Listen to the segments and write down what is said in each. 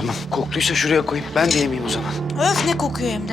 Tamam kokluysa şuraya koyayım. Ben de yemeyeyim o zaman. Öf ne kokuyor hem de.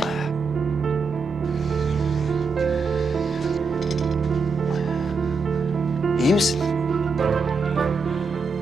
İyi misin?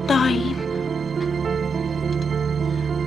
Daha iyiyim.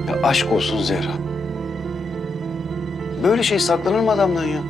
Ya aşk olsun Zehra. Böyle şey saklanır mı adamdan ya?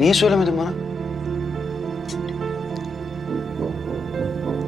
Niye söylemedin bana?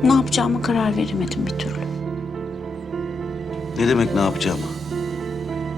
Ne yapacağıma karar veremedim bir türlü. Ne demek ne yapacağımı?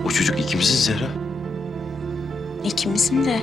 O çocuk ikimizin Zehra. İkimizin de.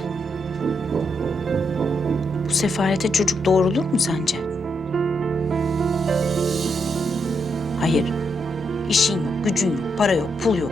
Bu sefalete çocuk doğrulur mu sence? Hayır. İşin yok, gücün yok, para yok, pul yok.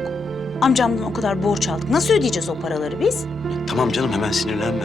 Amcamdan o kadar borç aldık. Nasıl ödeyeceğiz o paraları biz? Tamam canım hemen sinirlenme.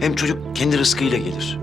Hem çocuk kendi rızkıyla gelir.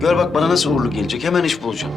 Gör bak bana nasıl uğurlu gelecek. Hemen iş bulacağım.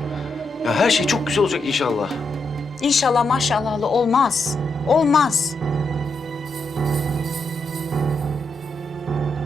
Ya her şey çok güzel olacak inşallah. İnşallah maşallahlı olmaz. Olmaz.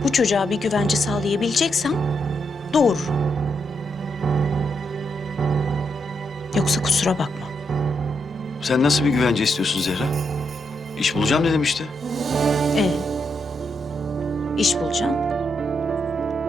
Bu çocuğa bir güvence sağlayabileceksen doğur. Yoksa kusura bakma. Sen nasıl bir güvence istiyorsun Zehra? İş bulacağım dedim işte. Ee, iş bulacaksın.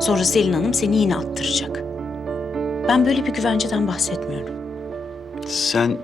Sonra Selin Hanım seni yine attıracak. Ben böyle bir güvenceden bahsetmiyorum. Sen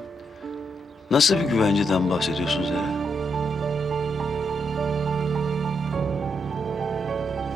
nasıl bir güvenceden bahsediyorsun Zehra?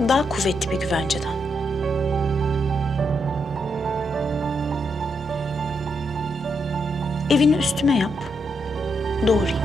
Daha kuvvetli bir güvenceden. Evini üstüme yap. Doğrayayım.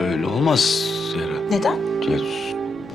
Öyle olmaz Zehra. Neden? Ya,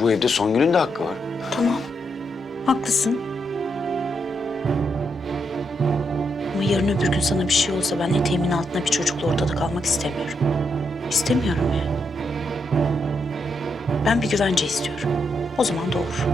bu evde Songül'ün de hakkı var. Tamam. Haklısın. Ama yarın öbür gün sana bir şey olsa ben eteğimin altında bir çocukla ortada kalmak istemiyorum. İstemiyorum yani. Ben bir güvence istiyorum. O zaman doğur.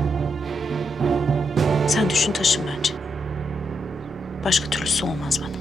Sen düşün taşın bence. Başka türlüsü olmaz bana.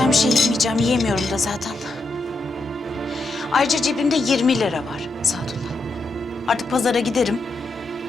Ben bir şey yemeyeceğim. Yiyemiyorum da zaten. Ayrıca cebimde 20 lira var Sadullah. Artık pazara giderim.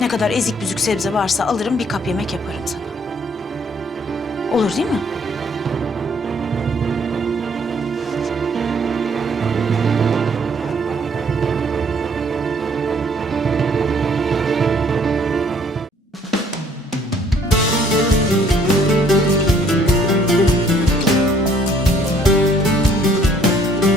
Ne kadar ezik büzük sebze varsa alırım bir kap yemek yaparım sana. Olur değil mi?